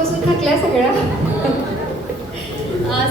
बसून थकल्या सगळ्या.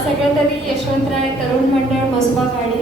सगळ्या तरी यशवंतराय तरुण मंडळ मसबा गाडी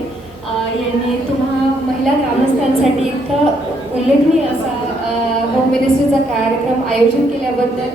यांनी तुम्हा महिला ग्रामस्थांसाठी इतकं उल्लेखनीय असा होम मिनिस्ट्रीचा कार्यक्रम आयोजित केल्याबद्दल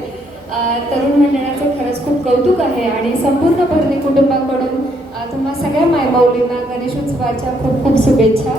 तरुण मंडळाचं खरंच खूप कौतुक आहे आणि संपूर्ण भरणी कुटुंबाकडून तुम्हा सगळ्या मायमाऊलींना गणेशोत्सवाच्या खूप खूप शुभेच्छा.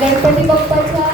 गणपती बाप्पाच्या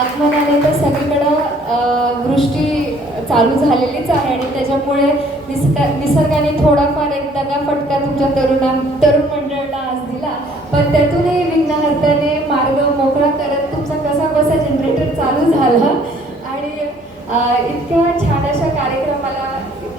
आगमनाने तर सगळीकडं वृष्टी चालू झालेलीच त्यामुळे निसर्गा निसर्गाने थोडाफार एक दगा फटका तुमच्या तरुणा तरुण मंडळाला आज दिला. पण त्यातूनही विघ्नहर्त्याने मार्ग मोकळा करत तुमचा कसा बसा जनरेटर चालू झाला. आणि इतक्या छान अशा कार्यक्रमाला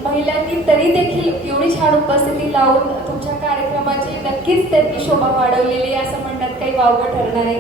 महिलांनी तरी देखील एवढी छान उपस्थिती लावून तुमच्या कार्यक्रमाची नक्कीच त्यांनी शोभा वाढवलेली आहे असं म्हणण्यात काही वावगं ठरणार आहे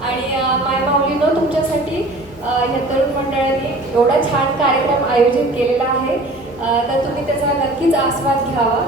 आणि माय माऊलीनं तुमच्यासाठी या तरुण मंडळाने एवढा छान कार्यक्रम आयोजित केलेला आहे. तर तुम्ही त्याचा नक्कीच आस्वाद घ्यावा.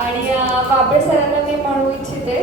आणि बाबळे सरांना मी म्हणू इच्छिते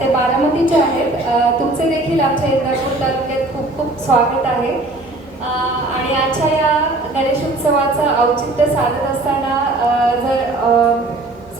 ते बारामतीचे आहेत. तुमचे देखील आमच्या इंदापूर तालुक्यात खूप खूप स्वागत आहे. आणि आजच्या या गणेशोत्सवाचं औचित्य साधत असताना जर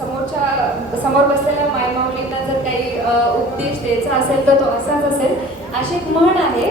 समोरच्या समोर बसलेल्या मायमाऊलींना जर काही उपदेश द्यायचा असेल तर तो असाच असेल. अशी एक म्हण आहे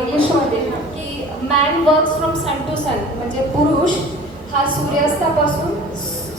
इंग्लिशमध्ये की man works from sun to sun म्हणजे पुरुष हा सूर्यास्तापासून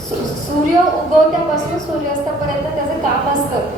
सूर्य उगवत्यापासून सूर्यास्तापर्यंत त्याचं काम असतं.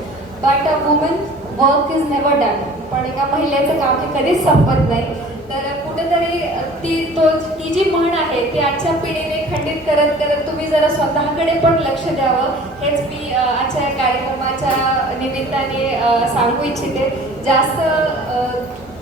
But a women work is never done पण एका महिलेचं काम हे कधीच संपत नाही. तर कुठेतरी ती तो ती जी म्हण आहे ती आजच्या पिढीने खंडित करत करत तुम्ही जरा स्वतःकडे पण लक्ष द्यावं. हेच मी आजच्या या कार्यक्रमाच्या निमित्ताने सांगू इच्छिते. जास्त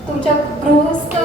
तुमच्या गृहस्थ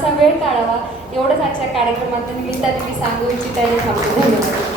थोडासा वेळ काढावा. एवढंच आजच्या कार्यक्रमाच्या निमित्ताने मी सांगू इच्छित आहे धन्यवाद.